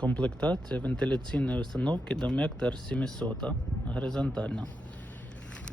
Комплектація вентиляційної установки Domector 700 горизонтальна.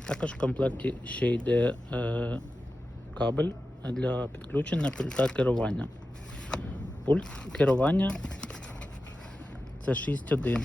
Також в комплекті ще йде е, кабель для підключення пульта керування. Пульт керування це 6.1.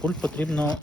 Пульт потрібно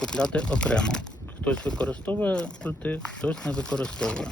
купляти окремо. Хтось використовує пульти, хтось не використовує.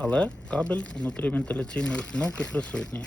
Але кабель внутрі вентиляційної установки присутній.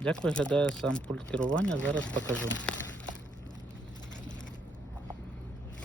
Як виглядає сам пульт керування, зараз покажу.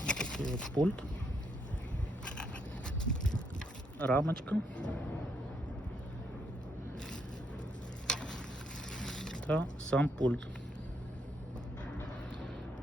Ось Такий от пульт. Рамочка. Та сам пульт.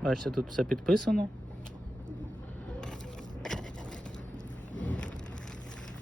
Бачите, тут все підписано.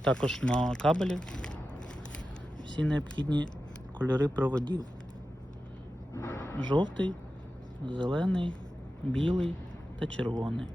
Також на кабелі всі необхідні кольори проводів. Жовтий, зелений, білий та червоний.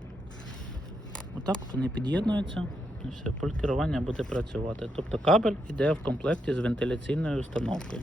Отак от вони під'єднуються і все, пульт керування буде працювати. Тобто кабель йде в комплекті з вентиляційною установкою.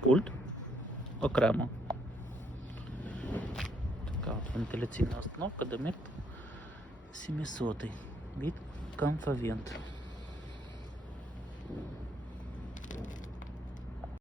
Пульт окремо. Така от вентиляційна установка Домет 700 від Comfavent.